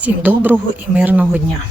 Всім доброго і мирного дня.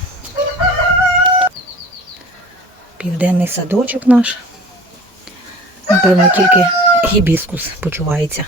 Південний садочок наш. Напевно, тільки гібіскус почувається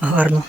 гарно.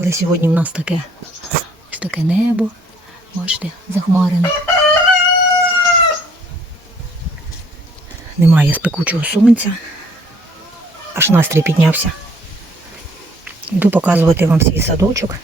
Але сьогодні в нас таке ось таке небо, бачите, захмарене. Немає спекучого сонця. Аж настрій піднявся. Йду показувати вам свій садочок.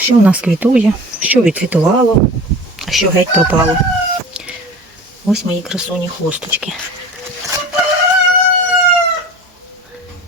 Що в нас квітує, що відквітувало, а що геть пропало. Ось мої красуні хосточки.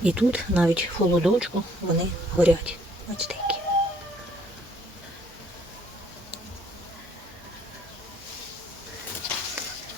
І тут навіть в холодочку вони горять. Бачите які.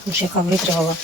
Ось яка витривала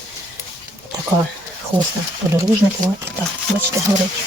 така хоста подорожникова і так, бачите, горить.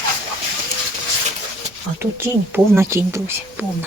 А тут тінь, повна тінь, друзі, повна.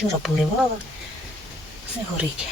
Вчора поливала, все горить.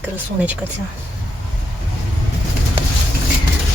Красунечка ця.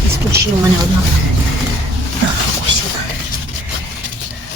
І спочив у мене одна. А, Ось.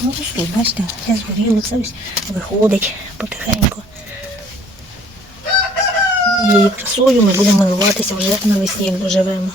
Ну тут, бачите, я згоріло, це ось виходить потихеньку. Її красою ми будемо милуватися вже навесні, як доживемо.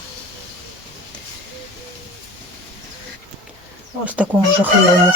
Ось такому жахливому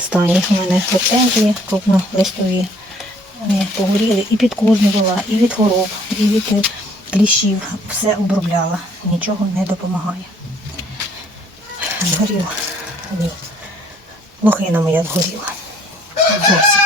стані у мене гортензії, крупнолистові. Вони погоріли і підкорнювала, і від хвороб, і від е, кліщів. Все обробляла, нічого не допомагає. Згоріла. Ні. Лохина моя згоріла. Зовсім.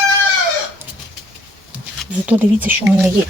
Зато дивіться, що в мене є.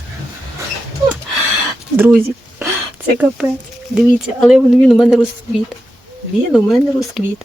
Друзі, це капець. Дивіться, але він, у мене розквіт. Він у мене розквіт.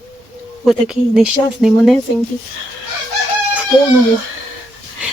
Отакий нещасний, манесенький. В повному,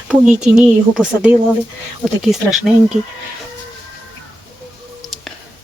повній тіні його посадила, але отакий страшненький.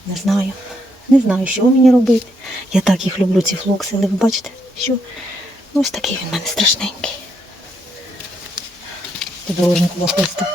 Не знаю. Не знаю, що мені робити. Я так їх люблю, ці флокси, але ви бачите, що ну, ось такий він в мене страшненький. Подорожнику хвоста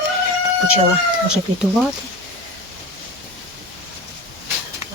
почала вже квітувати.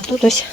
А тут ось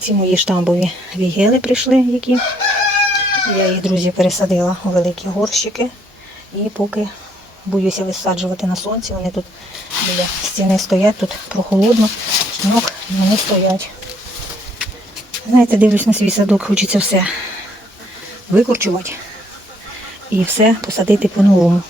ці мої штамбові вігели прийшли, які я їх, друзі, пересадила у великі горщики. І поки боюся висаджувати на сонці, вони тут біля стіни стоять, тут прохолодно, жінок вони стоять. Знаєте, дивлюсь на свій садок, хочеться все викорчувати і все посадити по-новому.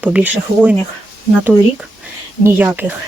Побільше хвойних на той рік ніяких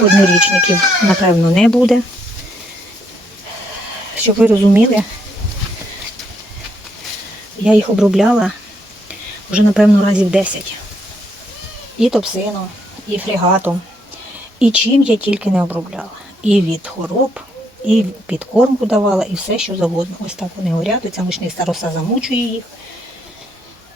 однорічників, напевно, не буде. Щоб ви розуміли, я їх обробляла вже, напевно, разів 10. І топсином, і фрегатом. І чим я тільки не обробляла. І від хвороб, і підкормку давала, і все, що завгодно. Ось так вони горять, оця мучниця роса замучує їх.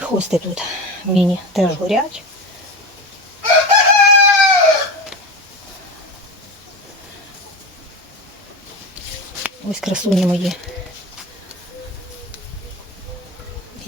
Хости тут міні теж горять. Ось красуні мої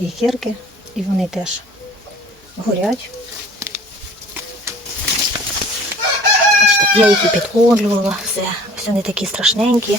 гіхерки, і вони теж горять. Бачите, я їх і підходжувала, все, ось вони такі страшненькі.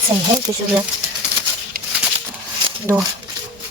Цей геть ось вже до,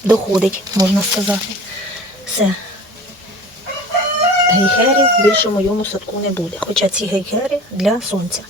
доходить, можна сказати. Все. Гейхерів більше в моєму садку не буде. Хоча ці гейхери для сонця.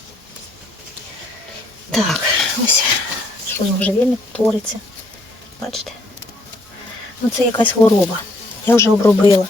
Так, ось що з можжевільник твориться. Бачите? Ну це якась хвороба. Я вже обробила.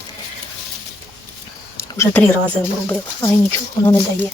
Вже три рази обробила, але нічого воно не дає.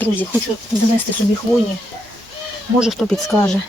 Друзі, хочу завести собі хвойні. Може хто підскаже,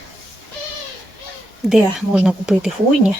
де можна купити хвойні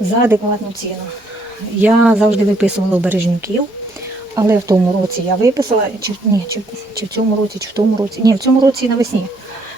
за адекватну ціну. Я завжди виписувала у але в тому році я виписала, чи, ні, чи, чи в цьому році, чи в тому році. Ні, в цьому році навесні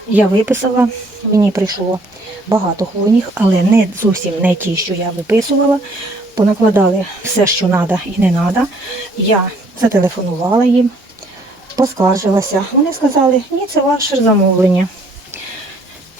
я виписала, мені прийшло багато хвойних, але не зовсім не ті, що я виписувала. Понакладали все, що треба і не треба. Я зателефонувала їм, поскаржилася. Вони сказали, ні, це ваше замовлення.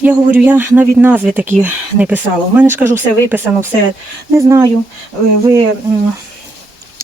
Я говорю, я навіть назви такі не писала. У мене ж кажу, все виписано, все не знаю. Ви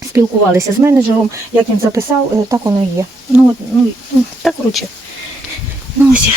спілкувалися з менеджером, як він записав, е, так воно і є. Ну, ну так коротше. Ну ось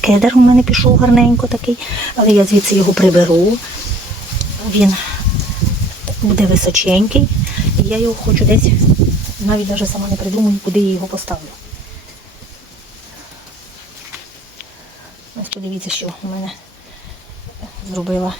кедр у мене пішов гарненько такий, але я звідси його приберу. Він буде височенький. І я його хочу десь, навіть навіть сама не придумаю, куди я його поставлю. Ось подивіться, що у мене зробила.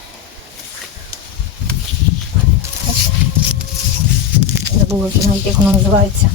Забула навіть, як воно називається.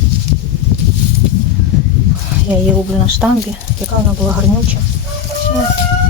Я її роблю на штамбі, яка вона була гарнюча. Ну,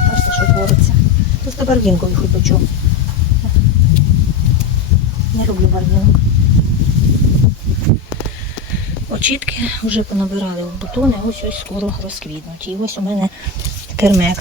Бачите, що твориться. Тепер вінкові хоч до. Не люблю барвінок. Очітки вже понабирали в бутони, ось ось скоро розквітнуть. І ось у мене термек.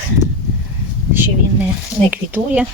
Ще він не, не квітує.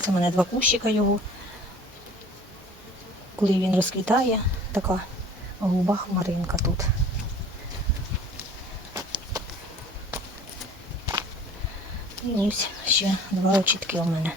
Це у мене два кущика його. Коли він розквітає, така голуба хмаринка тут. І ось ще два очітки у мене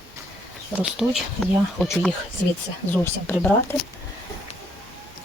ростуть. Я хочу їх звідси зовсім прибрати.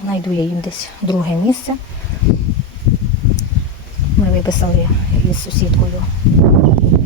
Найду я їм десь друге місце. Ми виписали із сусідкою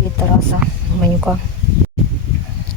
від Тараса Менюка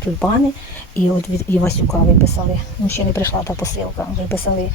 тюльпани. І от від Івасюка виписали, ну ще не прийшла та посилка, виписали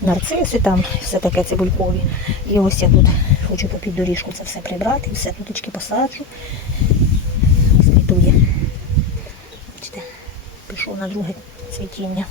нарциси, там все таке цибулькові. І ось я тут хочу по під доріжку це все прибрати, все туточки посаджу. Ось квітує. Бачите, пішов на друге цвітіння.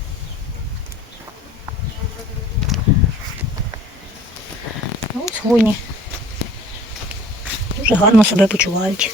Ну, Ось хвойні. Дуже гарно себе почувають.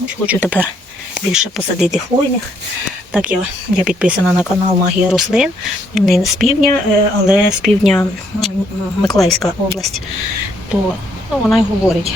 Ось хочу тепер більше посадити хвойних. Так я, я підписана на канал Магія рослин. Не з півдня, е, але з півдня Миколаївська область. То ну, вона й говорить.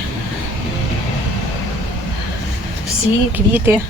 Всі квіти е,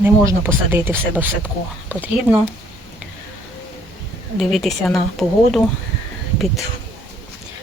не можна посадити в себе в садку. Потрібно дивитися на погоду, під,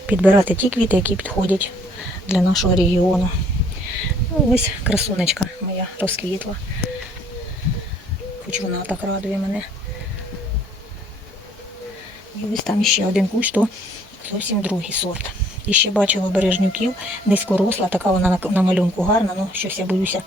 підбирати ті квіти, які підходять для нашого регіону. Ось красунечка моя розквітла. Хоч вона так радує мене. І ось там ще один кущ, то зовсім другий сорт. І ще бачила бережнюків, низькоросла, така вона на, на малюнку гарна, ну щось я боюся.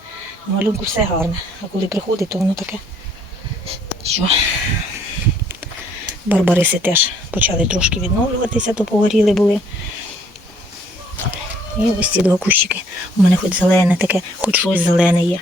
На малюнку все гарне. А коли приходить, то воно таке, що барбариси теж почали трошки відновлюватися, то погоріли були. І ось ці два кущики. У мене хоч зелене таке, хоч щось зелене є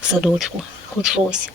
в садочку, хоч щось.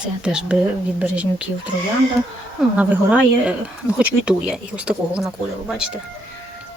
Це теж від бережнюків троянда. Ну, вона вигорає, ну хоч квітує. І ось такого вона кольору, бачите?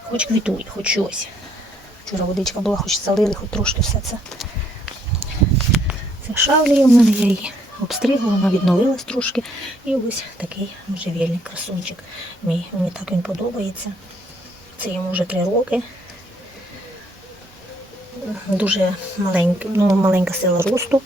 Хоч квітує, хоч щось. Вчора водичка була, хоч залили, хоч трошки все це. Це шавлія в мене, я її обстригла, відновилась трошки. І ось такий можжевельний красунчик. Мій. Мені так він подобається. Це йому вже три роки. Дуже маленький, ну, маленька сила росту.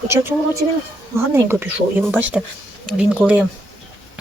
Хоча в цьому році він гарненько пішов. І ви бачите, він коли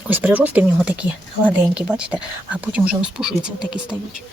ось прирости в нього такі гладенькі, бачите, а потім вже розпушуються, отакі стають.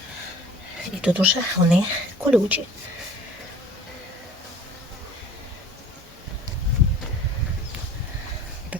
І тут вже вони колючі.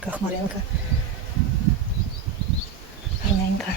Така хмаринка. Гарненька.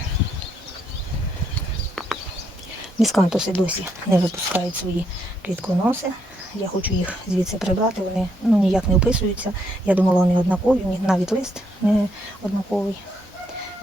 Міскантуси досі не випускають свої квітконоси. Я хочу їх звідси прибрати, вони ну, ніяк не вписуються. Я думала, вони однакові, навіть лист не однаковий.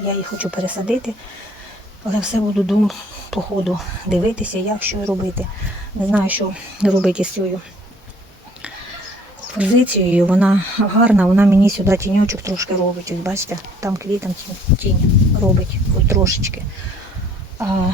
Я їх хочу пересадити, але все буду дум по ходу дивитися, як що робити. Не знаю, що робити з цією позицією. Вона гарна, вона мені сюди тіньочок трошки робить. Ось бачите, там квітом тінь, робить, хоч трошечки. А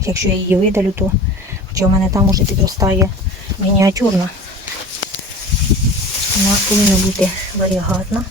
якщо я її видалю, то хоча в мене там уже підростає мініатюрна. Вона повинна бути варігатна.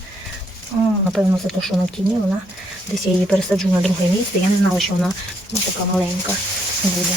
Ну, Напевно, за те, що на тіні вона десь я її пересаджу на друге місце. Я не знала, що вона ну, така маленька буде.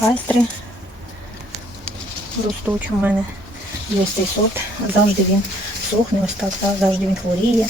Айстри ростуть у мене. Ось цей сорт. Завжди він сохне, ось так, так, завжди він хворіє,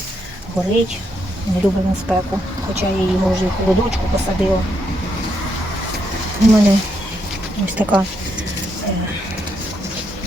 горить. Не любить він спеку. Хоча я його вже в холодочку посадила. У мене ось така е,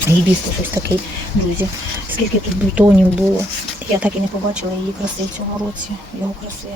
гібіскус ось такий, друзі. Скільки тут бутонів було. Я так і не побачила її краси в цьому році, його краси.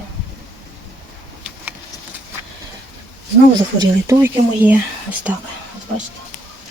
Знову захворіли туйки мої. Ось так. Ось бачите.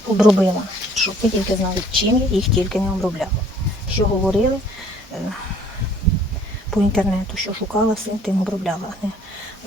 Обробила. Щоб ви тільки знали, чим я їх тільки не обробляла. Що говорили е, по інтернету, що шукала, все тим обробляла.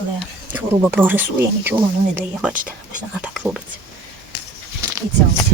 Але, хвороба прогресує, нічого не дає. Бачите, ось вона так робиться. І ця ось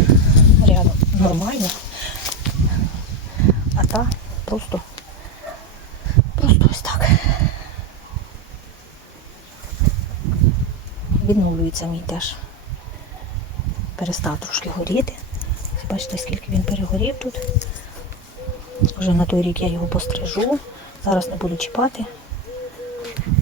рядом нормальна. А та просто, просто ось так. Відновлюється мій теж. Перестав трошки горіти. Бачите, скільки він перегорів тут. Вже на той рік я його пострижу. Зараз не буду чіпати.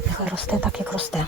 Нехай росте так, як росте.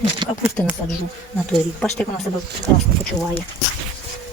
Ну, Капусти насаджу на той рік. Бачите, як вона себе прекрасно почуває.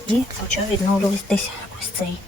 І почав відновлюватись ось цей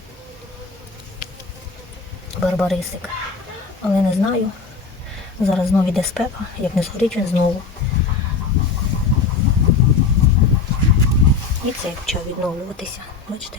барбарисик. Але не знаю. Зараз знову йде спека, як не згорить він знову. І цей почав відновлюватися. Бачите?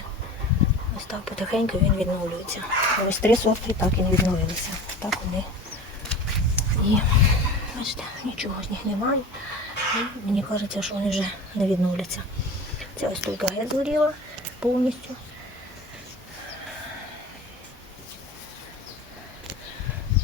Ось так потихеньку він відновлюється. Ось три сорти так і не відновилися. Так вони. І бачите, нічого з них немає. І мені кажеться, що вони вже не відновляться. Ця ось тільки геть згоріла повністю.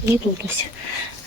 І тут ось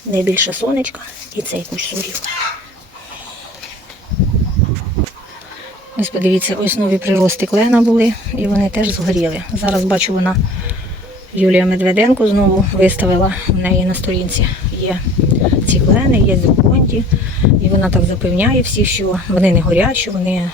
найбільше сонечка і цей кущ згорів. Ось подивіться, ось нові прирости клена були, і вони теж згоріли. Зараз бачу, вона Юлія Медведенко знову виставила в неї на сторінці. Є ці клени, є зруконті, і вона так запевняє всіх, що вони не горять, що вони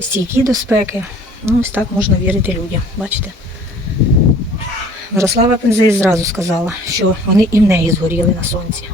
стійкі до спеки. Ну, ось так можна вірити людям. Бачите? Мирослава Пензей зразу сказала, що вони і в неї згоріли на сонці.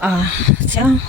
А ця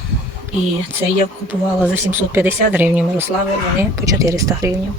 і це я купувала за 750 гривень, Мирослави вони по 400 гривень.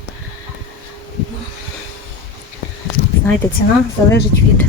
Знаєте, ціна залежить від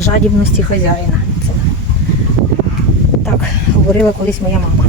жадібності хазяїна. Це так говорила колись моя мама.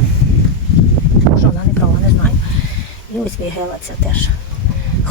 Може, вона не права, не знаю. І ось вігела ця теж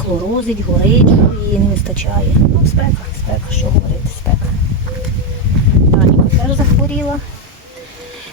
хлорозить, горить, що її не вистачає. Ну, спека, спека, що говорити, спека. Таніка теж захворіла.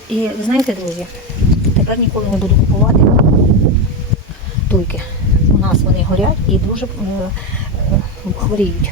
І знаєте, друзі, тепер ніколи не буду купувати туйки. У нас вони горять і дуже е, е, хворіють.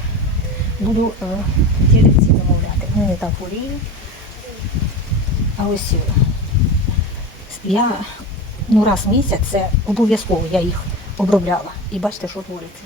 Буду е, ділівці замовляти. Вони не так хворіють. А ось е, я ну, раз в місяць це обов'язково я їх обробляла. І бачите, що твориться.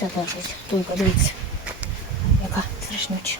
Це теж ось туйка, дивіться, яка страшнюча.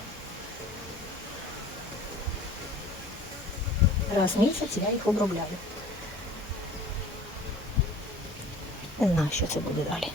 Раз в місяць я їх обробляю. Не знаю, що це буде далі.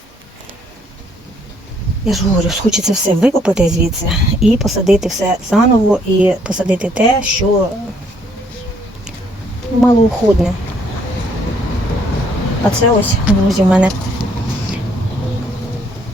Я ж говорю, хочеться все викопати звідси і посадити все заново, і посадити те, що малоуходне. А це ось, друзі, в мене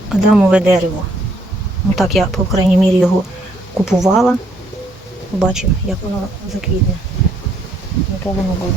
адамове дерево. Ну так я, по крайній мірі, його купувала. Бачимо, як воно заквітне. Яке воно буде.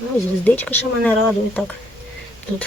Ну, і звездичка ще мене радує так. Тут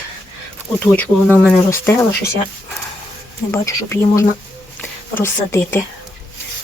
в куточку вона в мене ростела, щось я не бачу, щоб її можна розсадити.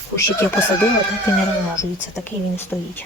Кущик я посадила, так і не розмножується, такий він стоїть.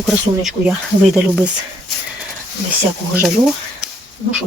Цю красунечку я видалю без, без всякого жалю. Ну що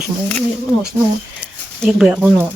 ну, ось, ну, якби воно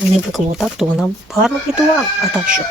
не пекло так, то вона гарно квітувала, а так що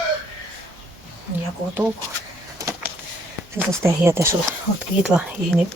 ніякого толку. Це застегія теж от квітла, я її не, я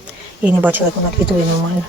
її не бачила, як вона квітує нормально.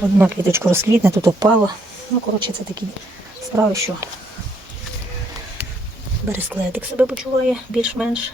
Одна квіточка розквітне, тут опала. Ну, коротше, це такі справи, що бересклетик себе почуває більш-менш.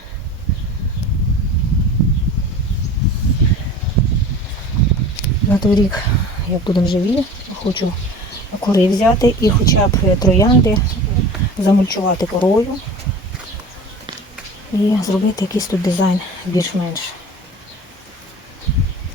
На той рік, як будемо живі, хочу кори взяти і хоча б троянди замульчувати корою і зробити якийсь тут дизайн більш-менш.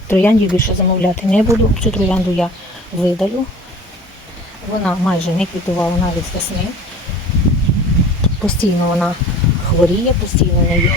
Трояндів більше замовляти не буду. Цю троянду я видалю. Вона майже не квітувала навіть з весни. Постійно вона хворіє, постійно в неї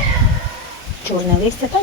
чорне листя, та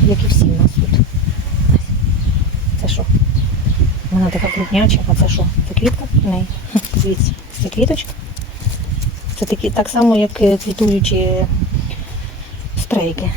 як і всі в нас тут. Що? Вона така крупняча, а це що? Це квітка? Хм, Дивіться, це квіточка. Це такі так само, як е, квітуючі спрейки.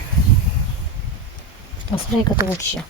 А спрейка то взагалі.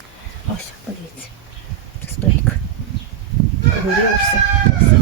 Ось, подивіться. Це все. все.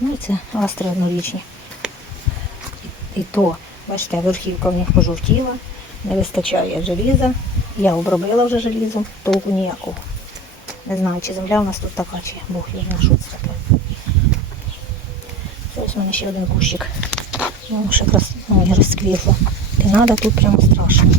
Ну і це астри однорічні. І то, бачите, верхівка в них пожовтіла, не вистачає желіза. Я обробила вже желізом, толку ніякого. Не знаю, чи земля у нас тут така, чи Бог його знає, що це таке. Ось у мене ще один кущик. Воно ще якраз ой, розквітло. Треба тут прямо страшно.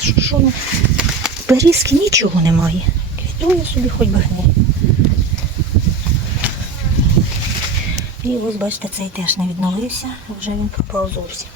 Що, що ну? Берізки нічого немає. Квітує собі хоч би гни. І ось, бачите, цей теж не відновився, вже він пропав зовсім.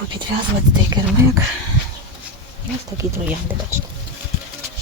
Попідв'язувати цей кермик. Ось такі троянди, бачите.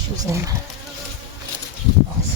Що з ними? Ось.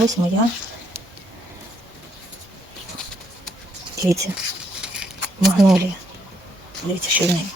Ось моя. Дивіться. Магнолія. Дивіться, що в неї.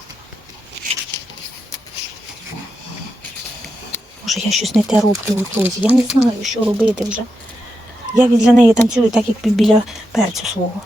Може, я щось не те роблю у друзі. Я не знаю, що робити вже. Я для неї танцюю так, як біля перцю свого.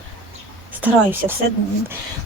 Стараюся все,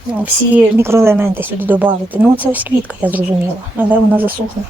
ну, всі мікроелементи сюди додати. Ну, це ось квітка, я зрозуміла, але вона засохне.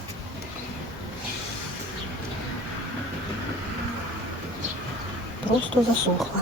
Просто засохла.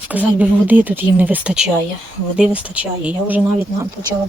Сказати би, води тут їм не вистачає. Води вистачає. Я вже навіть почала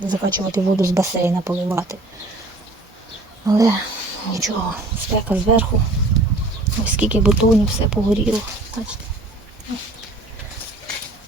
закачувати воду з басейна поливати. Але нічого, спека зверху. Скільки бутонів, все погоріло. Бачите?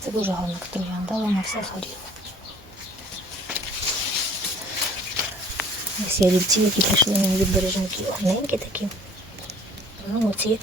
Це дуже гарна троянда, вона все згоріла. Ось є рівці, які прийшли мені від бережників. Гарненькі такі. Ну, ці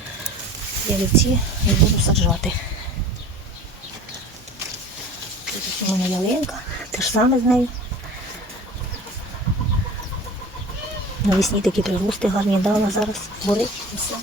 ялівці я буду саджати. Тут у мене ялинка, те ж саме з нею. Навесні такі прирости гарні дала, зараз горить і все.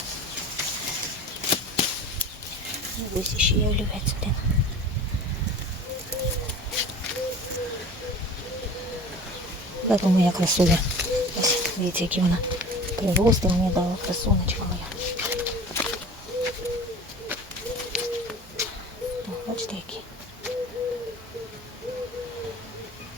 Ось ще є олівець один. Це моя красуня. Ось, дивіться, які вона прирости мені дала красунечка моя. О, Бачите, які.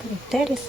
Криптеріс.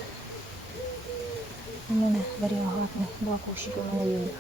У мене варіагатний, кущики у їх.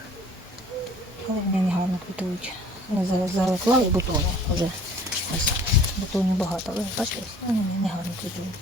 Але вони не гарно квітують. Зараз заклали бутони вже. Ось бутонів багато, але бачите, вони не гарно квітують.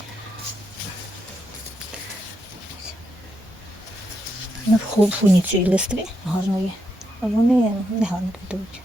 На вхо- фоні цієї листви гарної, а вони не гарно квітують.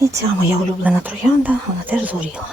І ця моя улюблена троянда, вона теж згоріла.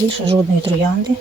Більше жодної троянди.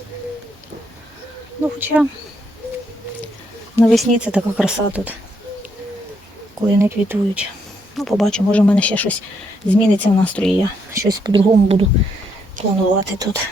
Ну, хоча навесні це така краса тут, коли не квітують. Ну, побачу, може в мене ще щось зміниться в настрої. Я щось по-другому буду планувати тут.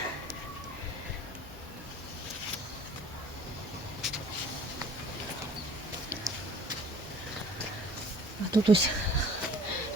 А тут ось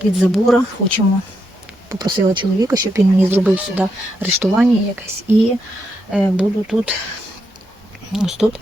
від забора хочемо. Попросила чоловіка, щоб він мені зробив сюди рештування якесь. І е, буду тут, ось тут,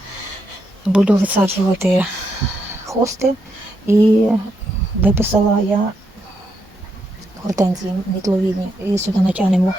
буду висаджувати хости і виписала я гортензії мітловідні. І сюди натягнемо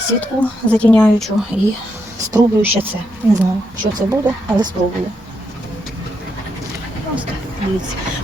сітку затіняючу і спробую ще це. Не знаю, що це буде, але спробую.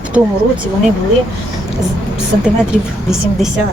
В тому році вони були з сантиметрів 80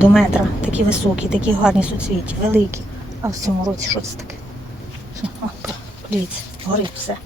до метра. Такі високі, такі гарні суцвіті, великі. А в цьому році що це таке? Дивіться, горить все.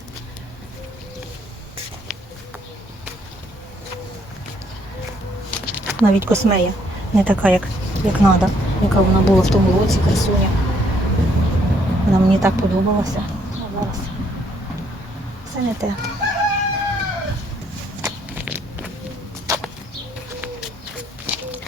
Навіть космея не така, як, як надо, яка вона була в тому році, красуня. Вона мені так подобалася. Все не те.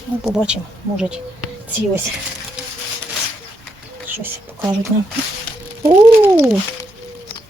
Ну, побачимо, може ці ось щось покажуть нам. О!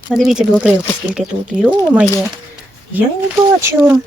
А дивіться білокрилку, скільки тут. Йо-моє! Я не бачила.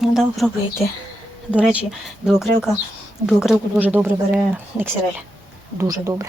Треба обробити. До речі, білокрилка, білокрилку дуже добре бере XRL. Дуже добре.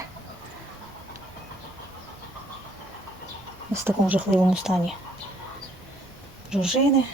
Ось в такому жахливому стані. Жужини.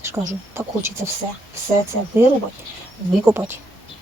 Я ж кажу, так хочеться все. Все це вирубати, викопати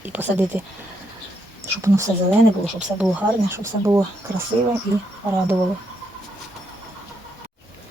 і посадити, щоб воно все зелене було, щоб все було гарне, щоб все було красиве і радувало.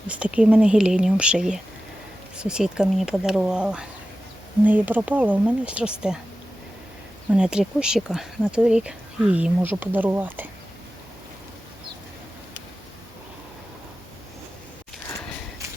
Ось такий в мене гелініум ще є. Сусідка мені подарувала. В неї пропало, а в мене ось росте. У мене три кущика, на той рік її можу подарувати.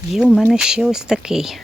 Є у мене ще ось такий.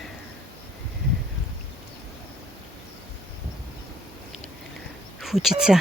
Хочеться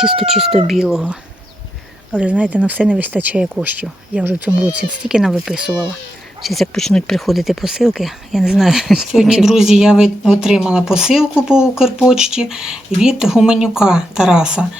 чисто-чисто білого. Але знаєте, на все не вистачає коштів. Я вже в цьому році стільки навиписувала. Зараз як почнуть приходити посилки, я не знаю. Сьогодні, друзі, я отримала посилку по Укрпочті від Гуменюка Тараса.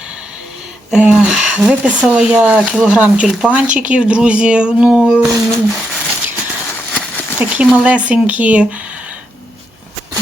Е, виписала я кілограм тюльпанчиків, друзі. Ну, такі малесенькі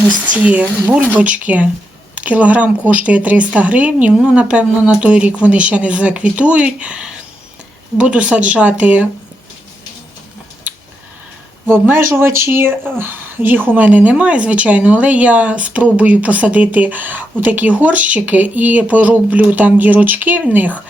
ось ці бульбочки. Кілограм коштує 300 гривень. Ну, напевно, на той рік вони ще не заквітують. Буду саджати в обмежувачі. Їх у мене немає, звичайно, але я спробую посадити у такі горщики і пороблю там дірочки в них.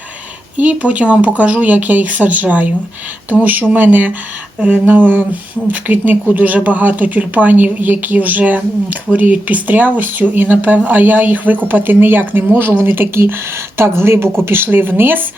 І потім вам покажу, як я їх саджаю. Тому що в мене е, в квітнику дуже багато тюльпанів, які вже хворіють пістрявостю, і напевно, а я їх викопати ніяк не можу. Вони такі так глибоко пішли вниз.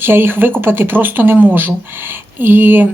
Я їх викопати просто не можу. І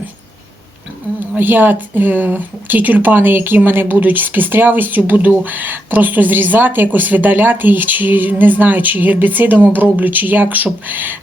я е, ті тюльпани, які в мене будуть з пістрявістю, буду просто зрізати, якось видаляти їх, чи не знаю, чи гербіцидом оброблю, чи як, щоб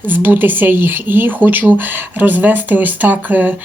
збутися їх. І хочу розвести ось так. е,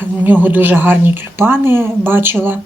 В нього дуже гарні тюльпани, бачила.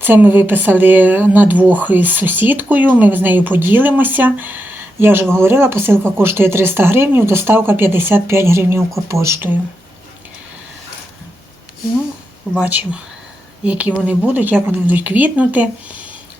Це ми виписали на двох із сусідкою, ми з нею поділимося. Я вже говорила, посилка коштує 300 гривень, доставка 55 гривень Укрпоштою. Ну, побачимо, які вони будуть, як вони будуть квітнути,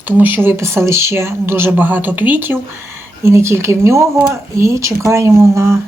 тому що виписали ще дуже багато квітів, і не тільки в нього, і чекаємо на,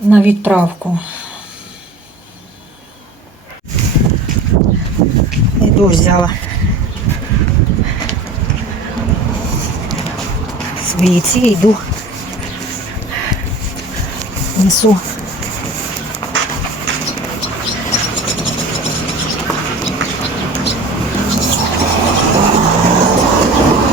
на відправку. Іду взяла. Свої ці йду. Несу.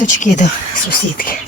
Квіточки до сусідки.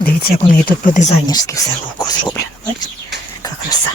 Дивіться, як у неї тут по-дизайнерськи все ловко зроблено. Бачите? Яка краса.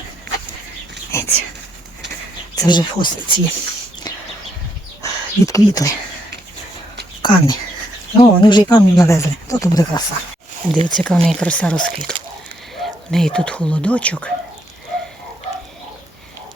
Це вже ось ці відквітли. Камні. Ну, вони вже і камні навезли. То буде краса. Дивіться, яка в неї краса розквітла. В неї тут холодочок.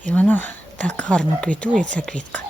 І вона так гарно квітує, ця квітка.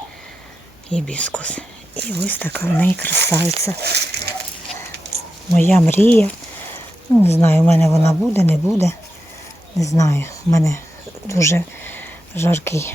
Гібіскус. І ось така в неї красавиця. Моя мрія. Ну, не знаю, у мене вона буде, не буде. Не знаю. У мене дуже жаркий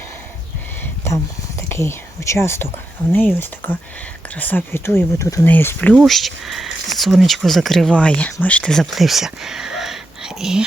там такий участок, а в неї ось така краса квітує, бо тут у неї ось плющ, сонечко закриває. Бачите, заплився. І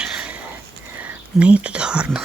в неї тут гарно.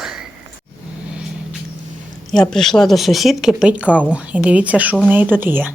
Я прийшла до сусідки пить каву. І дивіться, що в неї тут є.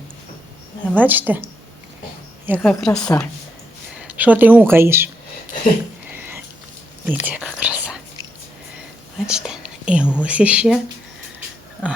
Бачите? Яка краса. Що ти мукаєш? Дивіться, яка краса. Бачите? І ось іще. А,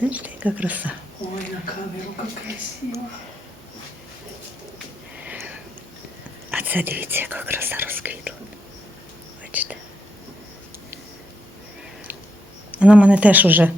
бачите, яка краса. Ой, на камеру как красиво. А це дивіться, яка краса розквітла. Бачите? Вона мене теж уже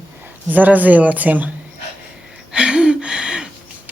заразила цим.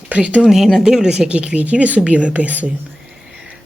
Прийду в неї, надивлюсь, які квітів і собі виписую.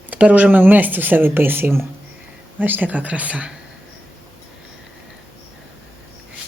Тепер уже ми в місті все виписуємо. Бачите, яка краса.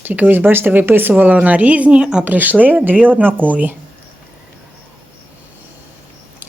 Тільки ось, бачите, виписувала вона різні, а прийшли дві однакові.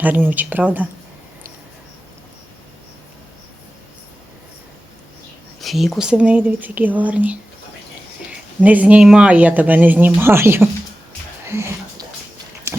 Гарнючі, правда? Фікуси в неї, дивіться, які гарні. Не знімаю, я тебе не знімаю.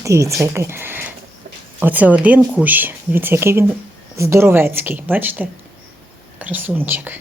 Дивіться, який. Оце один кущ. Дивіться, який він здоровецький. Бачите? Красунчик.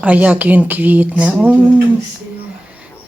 А як він квітне. М.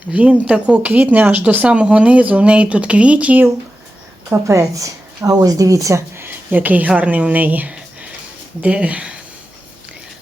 Він тако квітне аж до самого низу. У неї тут квітів. Капець. А ось дивіться, який гарний у неї. Де...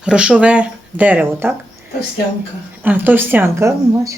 Грошове дерево, так? Товстянка. А, товстянка, бач.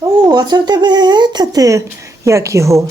О, а це в тебе ета ти, як його?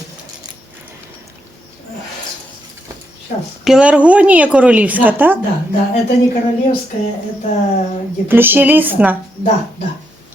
Сейчас. Піларгонія королівська, так? Да, да. Это не королевская, это где Плющелистна? Да, да.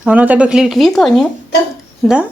А воно у тебе клів квітла, ні? Да. Да?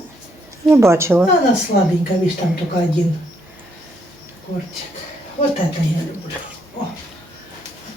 Не бачила. Она слабенькая, видишь, там только один корчик. Вот это я люблю. О,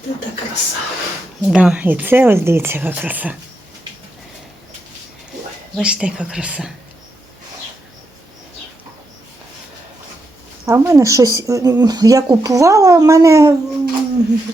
вот это краса. Да, і це ось дивіться, яка краса. Бачите, яка краса. А в мене щось, я купувала, в мене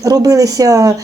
робилися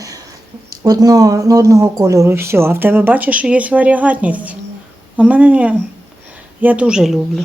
одно, ну, одного кольору і все. А в тебе бачиш, що є варіагатність. А в мене не. Я дуже люблю.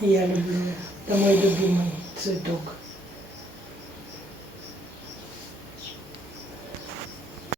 Я люблю. Это мой любимый цветок.